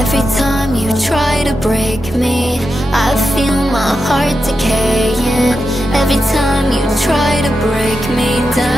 Every time you try to break me I feel my heart decaying. Every time you try to break me down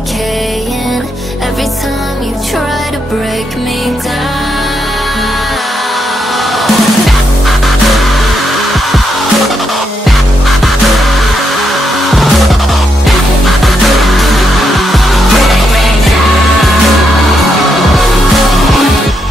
decaying. Every time you try to break me down.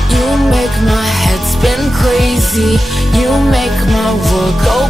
You make my head spin crazy. You make my world go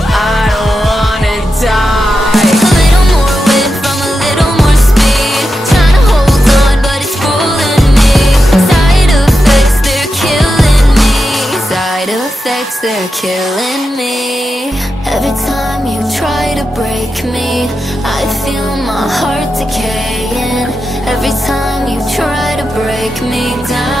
they're killing me. Every time you try to break me I feel my heart decaying. Every time you try to break me down